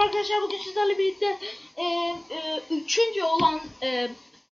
merhaba arkadaşlar. Bugün sizlerle birlikte e, e, üçüncü olan e,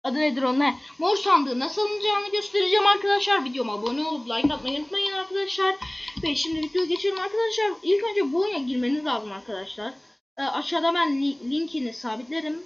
adı nedir o ne? Mor sandığı nasıl alınacağını göstereceğim arkadaşlar. Videoma abone olup like atmayı unutmayın arkadaşlar. Ve şimdi videoya geçelim arkadaşlar. İlk önce bu oyuna girmeniz lazım arkadaşlar. E, aşağıda ben li- linkini sabitlerim.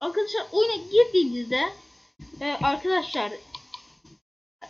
Arkadaşlar oyuna girdiğinizde e, arkadaşlar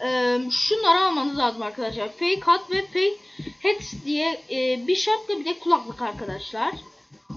e, şunları almanız lazım arkadaşlar. Fake hat ve fake heads diye e, bir şapka bir de kulaklık arkadaşlar.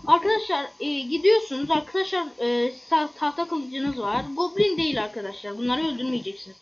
Arkadaşlar e, gidiyorsunuz arkadaşlar e, ta- tahta kılıcınız var. Goblin değil arkadaşlar. Bunları öldürmeyeceksiniz.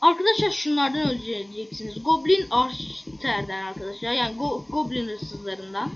Arkadaşlar şunlardan öldüreceksiniz. Goblin Archer'den arkadaşlar. Yani go Goblin hırsızlarından.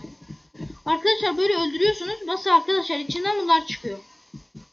Arkadaşlar böyle öldürüyorsunuz. Mesela arkadaşlar içinden bunlar çıkıyor.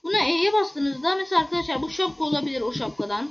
Buna E'ye bastığınızda mesela arkadaşlar bu şapka olabilir o şapkadan.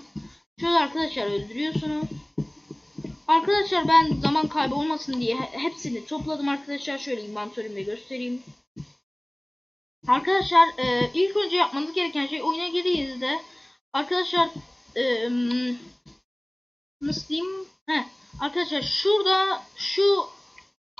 Şöyle arkadaşlar öldürüyorsunuz. Arkadaşlar ben zaman kaybı olmasın diye he- hepsini topladım arkadaşlar. Şöyle inventörümde göstereyim. Arkadaşlar e, ilk önce yapmanız gereken şey oyuna girdiğinizde arkadaşlar e, nasıl diyeyim? Heh, arkadaşlar şurada şu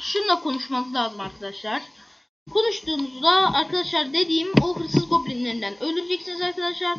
şunla konuşmanız lazım arkadaşlar. Konuştuğunuzda arkadaşlar dediğim o hırsız goblinlerinden öldüreceksiniz arkadaşlar.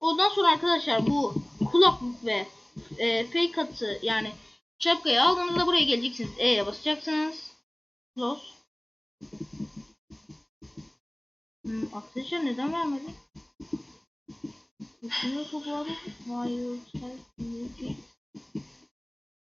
Ondan sonra arkadaşlar bu kulaklık ve e, fake atı yani şapkayı aldığınızda buraya geleceksiniz. E'ye basacaksınız. Close. Hmm, arkadaşlar neden vermedi? Üstünü topladı. Hayır.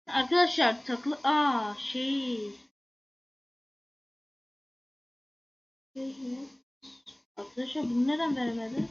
Arkadaşlar taklı aa şey Arkadaşlar bunu neden veremedi?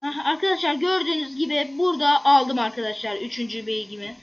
Hah, arkadaşlar gördüğünüz gibi burada aldım arkadaşlar 3. beygimi.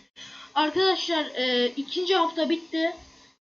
Arkadaşlar e, ikinci hafta bitti.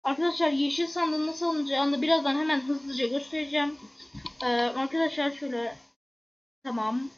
Arkadaşlar yeşil sandığın nasıl alınacağını birazdan hemen hızlıca göstereceğim. E, arkadaşlar şöyle tamam.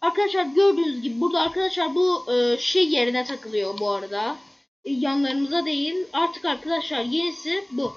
Arkadaşlar gördüğünüz gibi burada arkadaşlar bu e, şey yerine takılıyor bu arada. E, yanlarımıza değil. Artık arkadaşlar yenisi bu.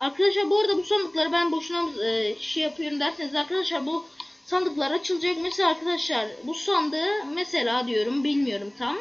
Arkadaşlar bu arada bu sandıkları ben boşuna e, şey yapıyorum derseniz arkadaşlar bu sandıklar açılacak. Mesela arkadaşlar bu sandığı mesela diyorum bilmiyorum tam.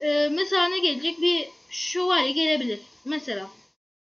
E, mesela ne gelecek? Bir şövalye gelebilir. Mesela.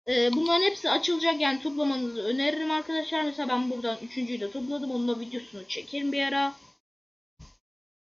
E, bunların hepsi açılacak yani toplamanızı öneririm arkadaşlar. Mesela ben buradan üçüncüyü de topladım. Onun da videosunu çekerim bir ara.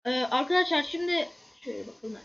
E, arkadaşlar şimdi şöyle bakalım.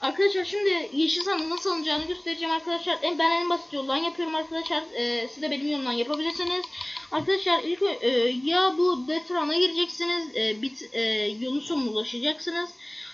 Arkadaşlar şimdi yeşil sandığı nasıl alınacağını göstereceğim arkadaşlar. En, ben en basit yoldan yapıyorum arkadaşlar. Ee, siz de benim yoldan yapabilirsiniz. Arkadaşlar ilk e, ya bu Detron'a gireceksiniz. E, bit e, sonuna ulaşacaksınız.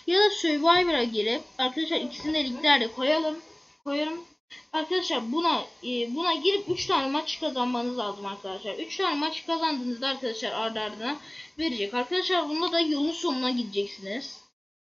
Ya da Survivor'a girip arkadaşlar ikisini de linklerde koyalım. Koyarım. Arkadaşlar buna e, buna girip 3 tane maç kazanmanız lazım arkadaşlar. 3 tane maç kazandığınızda arkadaşlar ardı ardına verecek. Arkadaşlar bunda da yolun sonuna gideceksiniz.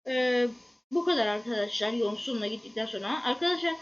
Eee bu kadar arkadaşlar yolun sonuna gittikten sonra. Arkadaşlar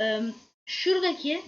e, şuradaki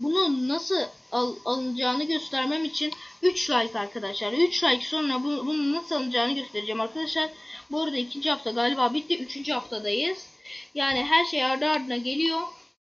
bunu nasıl al, alınacağını göstermem için 3 like arkadaşlar. 3 like sonra bu, bunun nasıl alınacağını göstereceğim arkadaşlar. Bu arada ikinci hafta galiba bitti. Üçüncü haftadayız. Yani her şey ardı ardına geliyor.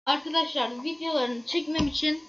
Arkadaşlar videolarını çekmem için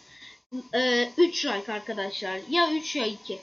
e, 3 like arkadaşlar. Ya 3 ya 2.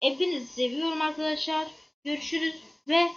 Hepinizi seviyorum arkadaşlar. Görüşürüz ve